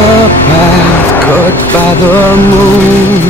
the path cut by the moon.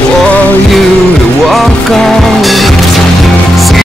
For you to walk on